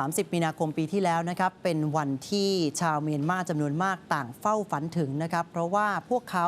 30 มีนาคมปีที่แล้วนะครับเป็นวันที่ชาวเมียนมาจำนวนมากต่างเฝ้าฝันถึงนะครับ เพราะว่าพวกเขา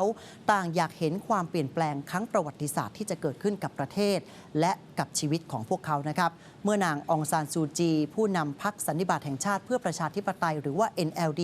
ต่างอยากเห็นความเปลี่ยนแปลงครั้งประวัติศาสตร์ที่จะเกิดขึ้นกับประเทศ และกับชีวิตของพวกเขานะครับ เมื่อนางองซานซูจี ผู้นำพรรคสันนิบาตแห่งชาติเพื่อประชาธิปไตยหรือว่า NLD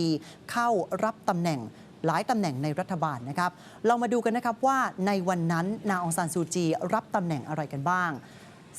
เข้ารับตำแหน่งหลายตำแหน่งในรัฐบาลนะครับ เรามาดูกันนะครับว่าในวันนั้นนางองซานซูจี รับตำแหน่งอะไรกันบ้าง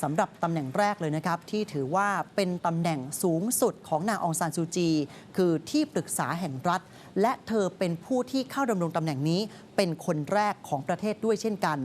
สำหรับตำแหน่งแรกเลยนะครับ ที่ถือว่าเป็นตำแหน่งสูงสุดของนางองซานซูจี คือที่ปรึกษาแห่งรัฐ และเธอเป็นผู้ที่เข้าดำรงตำแหน่งนี้ เป็นคนแรกของประเทศด้วยเช่นกัน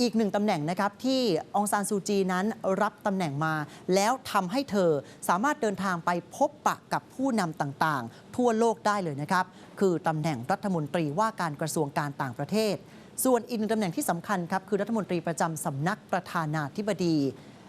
อีกหนึ่งตำแหน่งนะครับที่องซานซูจีนั้นรับตำแหน่งมา แล้วทำให้เธอสามารถเดินทางไปพบปะกับผู้นำต่างๆ ทั่วโลกได้เลยนะครับ คือตำแหน่งรัฐมนตรีว่าการกระทรวงการต่างประเทศ ส่วนอีกหนึ่งตำแหน่งที่สำคัญครับคือรัฐมนตรีประจำสำนักประธานาธิบดี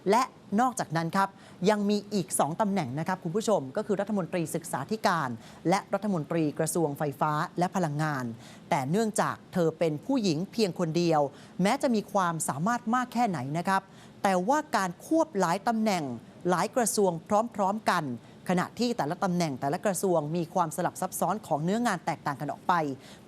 และนอกจากนั้นครับยังมีอีก 2 ตำแหน่งนะครับคุณผู้ชมก็คือรัฐมนตรีศึกษาธิการ และรัฐมนตรีกระทรวงไฟฟ้าและพลังงาน แต่เนื่องจากเธอเป็นผู้หญิงเพียงคนเดียว แม้จะมีความสามารถมากแค่ไหนนะครับ แต่ว่าการควบหลายตำแหน่งหลายกระทรวงพร้อม ๆ กัน ขณะที่แต่ละตำแหน่งแต่ละกระทรวงมีความสลับซับซ้อนของเนื้องานแตกต่างกันออกไป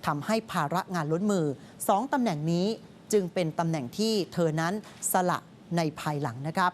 ทำให้ภาระงานล้นมือสองตำแหน่งนี้จึงเป็นตำแหน่งที่เธอนั้นสละในภายหลังนะครับ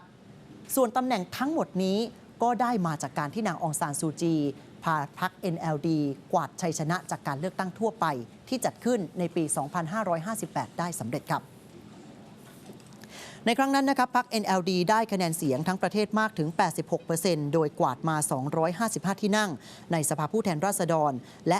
ส่วนตำแหน่งทั้งหมดนี้ก็ได้มาจากการที่นางองซานซูจี พาพรรค NLD กวาดชัยชนะจากการเลือกตั้งทั่วไปที่จัดขึ้นในปี 2558 ได้สำเร็จครับ ในครั้งนั้นนะครับพรรค NLD ได้คะแนนเสียงทั้งประเทศมากถึง 86%โดยกวาดมา 255 ที่นั่ง ในสภาผู้แทนราษฎร และ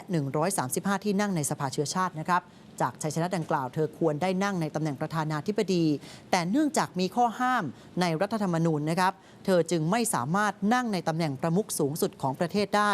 135 ที่นั่งในสภาเชื้อชาตินะครับจากชัยชนะดังกล่าวเธอควรได้นั่งในตำแหน่งประธานาธิบดี แต่เนื่องจากมีข้อห้ามในรัฐธรรมนูญนะครับ เธอจึงไม่สามารถนั่งในตำแหน่งประมุขสูงสุดของประเทศได้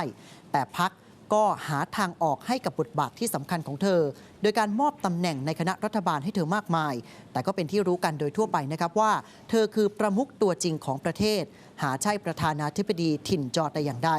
แต่พัก ก็หาทางออกให้กับบทบาทที่สำคัญของเธอ โดยการมอบตำแหน่งในคณะรัฐบาลให้เธอมากมาย แต่ก็เป็นที่รู้กันโดยทั่วไปนะครับว่า เธอคือประมุขตัวจริงของประเทศ หาใช่ประธานาธิบดีถิ่นจอร์แต่อย่างใด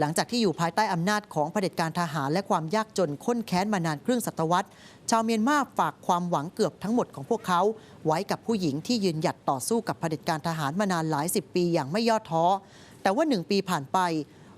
หลังจากที่อยู่ภายใต้อำนาจของเผด็จการทหารและความยากจนข้นแค้นมานานครึ่งศตวรรษ ชาวเมียนมาฝากความหวังเกือบทั้งหมดของพวกเขา ไว้กับผู้หญิงที่ยืนหยัดต่อสู้กับเผด็จการทหารมานานหลายสิบปีอย่างไม่ย่อท้อ แต่ว่าหนึ่งปีผ่านไป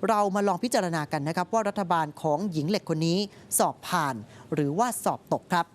เรามาลองพิจารณากันนะครับว่ารัฐบาลของหญิงเหล็กคนนี้สอบผ่าน หรือว่าสอบตกครับ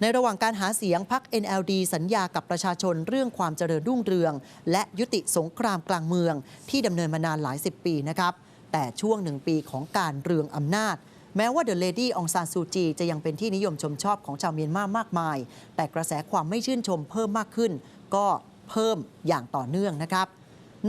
ในระหว่างการหาเสียงพรรค NLD สัญญากับประชาชนเรื่องความเจริญรุ่งเรือง และยุติสงครามกลางเมือง ที่ดำเนินมานานหลายสิบปีนะครับ แต่ช่วงหนึ่งปีของการเรืองอำนาจ แม้ว่าเดอะเลดี้องซานซูจี จะยังเป็นที่นิยมชมชอบของชาวเมียนมามากมาย แต่กระแสความไม่ชื่นชมเพิ่มมากขึ้น ก็เพิ่มอย่างต่อเนื่องนะครับ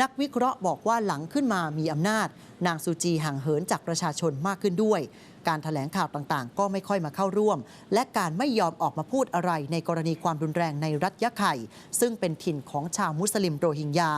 นักวิเคราะห์บอกว่าหลังขึ้นมามีอำนาจ นางซูจีห่างเหินจากประชาชนมากขึ้นด้วย การถแถลงข่าวต่างๆ ก็ไม่ค่อยมาเข้าร่วม และการไม่ยอมออกมาพูดอะไรในกรณีความรุนแรงในรัฐยะไข่ ซึ่งเป็นถิ่นของชาวมุสลิมโรฮิงญา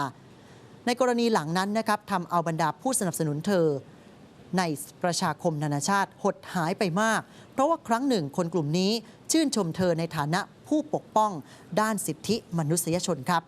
ในกรณีหลังนั้นนะครับทำเอาบรรดาผู้สนับสนุนเธอ ในประชาคมนานาชาติหดหายไปมาก เพราะว่าครั้งหนึ่งคนกลุ่มนี้ชื่นชมเธอในฐานะผู้ปกป้อง ด้านสิทธิมนุษยชนครับ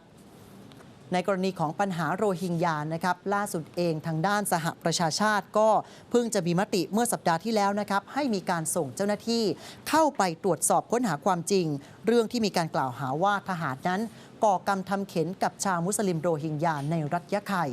ในกรณีของปัญหาโรฮิงญานะครับล่าสุดเองทางด้านสหประชาชาติก็เพิ่งจะมีมติเมื่อสัปดาห์ที่แล้วนะครับให้มีการส่งเจ้าหน้าที่เข้าไปตรวจสอบค้นหาความจริง เรื่องที่มีการกล่าวหาว่าทหารนั้นก่อกรรมทำเข็นกับชาวมุสลิมโรฮิงญาในรัฐยะไข่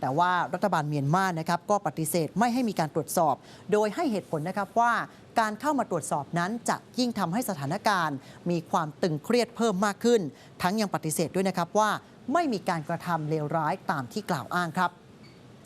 แต่ว่ารัฐบาลเมียนมานะครับก็ปฏิเสธไม่ให้มีการตรวจสอบ โดยให้เหตุผลนะครับว่าการเข้ามาตรวจสอบนั้นจะยิ่งทำให้สถานการณ์ มีความตึงเครียดเพิ่มมากขึ้น ทั้งยังปฏิเสธด้วยนะครับว่า ไม่มีการกระทำเลวร้ายตามที่กล่าวอ้างครับ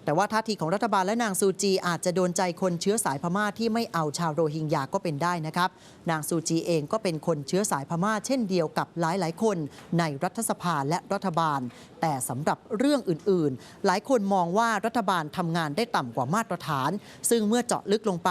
แต่ว่าท่าทีของรัฐบาลและนางซูจีอาจจะโดนใจคนเชื้อสายพม่าที่ไม่เอาชาวโรฮิงญาก็เป็นได้นะครับ นางซูจีเองก็เป็นคนเชื้อสายพม่าเช่นเดียวกับหลายๆ คนในรัฐสภาและรัฐบาล แต่สำหรับเรื่องอื่นๆ หลายคนมองว่ารัฐบาลทำงานได้ต่ำกว่ามาตรฐาน ซึ่งเมื่อเจาะลึกลงไป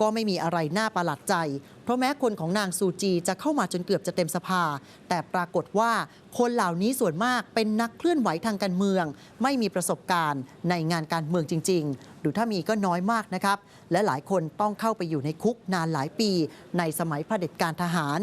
ก็ไม่มีอะไรน่าประหลาดใจเพราะแม้คนของนางซูจีจะเข้ามาจนเกือบจะเต็มสภา แต่ปรากฏว่าคนเหล่านี้ส่วนมากเป็นนักเคลื่อนไหวทางการเมือง ไม่มีประสบการณ์ในงานการเมืองจริง ๆ หรือถ้ามีก็น้อยมากนะครับ และหลายคนต้องเข้าไปอยู่ในคุกนานหลายปี ในสมัยเผด็จการทหาร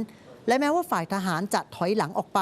และแม้ว่าฝ่ายทหารจะถอยหลังออกไป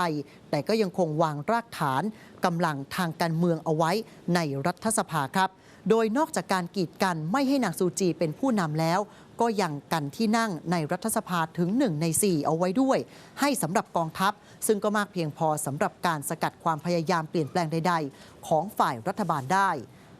แต่ก็ยังคงวางรากฐานกำลังทางการเมืองเอาไว้ในรัฐสภาครับ โดยนอกจากการกีดกันไม่ให้นางซูจีเป็นผู้นำแล้ว ก็ยังกันที่นั่งในรัฐสภาถึง 1 ใน 4 เอาไว้ด้วย ให้สำหรับกองทัพ ซึ่งก็มากเพียงพอสำหรับการสกัดความพยายามเปลี่ยนแปลงใด ๆ ของฝ่ายรัฐบาลได้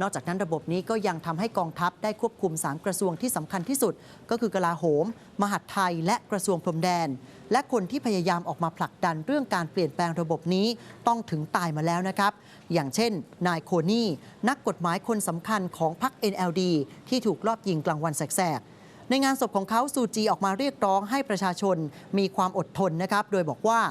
นอกจากนั้นระบบนี้ก็ยังทำให้กองทัพได้ควบคุม 3 กระทรวงที่สำคัญที่สุด ก็คือกลาโหม มหาดไทย และกระทรวงพรมแดน และคนที่พยายามออกมาผลักดันเรื่องการเปลี่ยนแปลงระบบนี้ต้องถึงตายมาแล้วนะครับ อย่างเช่น นายโคนี่ นักกฎหมายคนสำคัญของพรรค NLD ที่ถูกลอบยิงกลางวันแสกในงานศพของเขาซูจีออกมาเรียกร้องให้ประชาชนมีความอดทนนะครับ โดยบอกว่า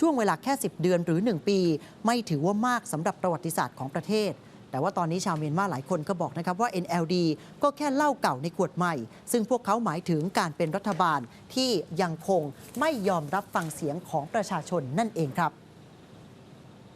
ช่วงเวลาแค่ 10 เดือนหรือ 1 ปี ไม่ถือว่ามากสำหรับประวัติศาสตร์ของประเทศ แต่ว่าตอนนี้ชาวเมียนมาหลายคนก็บอกนะครับว่า NLD ก็แค่เหล้าเก่าในขวดใหม่ ซึ่งพวกเขาหมายถึงการเป็นรัฐบาลที่ยังคงไม่ยอมรับฟังเสียงของประชาชนนั่นเองครับ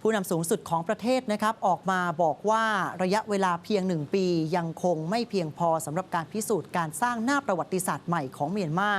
ผู้นำสูงสุดของประเทศนะครับออกมาบอกว่าระยะเวลาเพียงหนึ่งปี ยังคงไม่เพียงพอสำหรับการพิสูจน์การสร้างหน้าประวัติศาสตร์ใหม่ของเมียนมา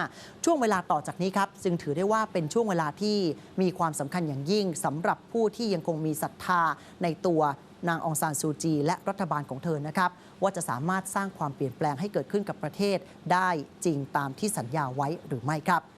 ช่วงเวลาต่อจากนี้ครับ จึงถือได้ว่าเป็นช่วงเวลาที่มีความสำคัญอย่างยิ่งสำหรับผู้ที่ยังคงมีศรัทธาในตัว นางองซานซูจี และรัฐบาลของเธอนะครับ ว่าจะสามารถสร้างความเปลี่ยนแปลงให้เกิดขึ้นกับประเทศได้จริงตามที่สัญญาไว้หรือไม่ครับ